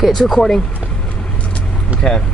Okay, it's recording. Okay.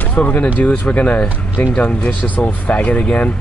So what we're gonna do is we're gonna ding dong ditch this old faggot again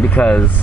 because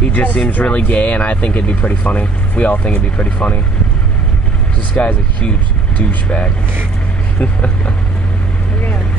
he just seems really gay, and I think it'd be pretty funny. We all think it'd be pretty funny. This guy's a huge douchebag.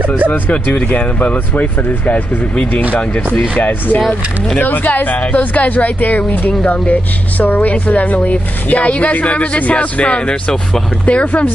so, so let's go do it again, but let's wait for these guys because we ding dong ditch these guys too. Yeah, And they're a those guys, those guys right there, we ding dong ditch. So we're waiting for them to leave. Yeah, you guys remember this house from? and they're so fucked. They were from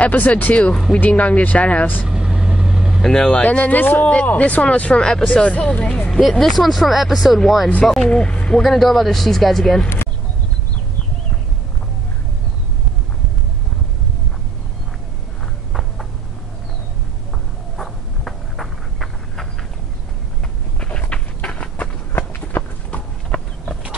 episode two. We ding dong ditched that house. And they're like, And then this "Stop!" thi- this one was from episode. thi- This one's from episode one. But we're gonna doorbell ditch these guys again.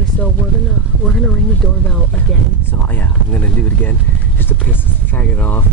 Okay, so we're gonna we're gonna ring the doorbell again. So yeah, I'm gonna do it again just to piss faggot off.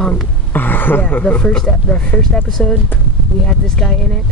Um, yeah, the first the first episode we had this guy in it,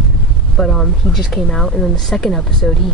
but um he just came out, and then the second episode he,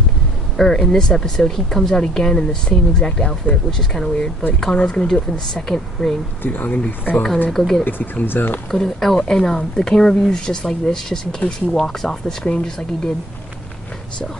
or in this episode he comes out again in the same exact outfit, which is kind of weird. But Conrad's gonna do it for the second ring. Dude, I'm gonna be All right, fucked Conrad, go get it. if he comes out. Go to oh, and um the camera view's just like this, just in case he walks off the screen, just like he did. So.